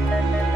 Música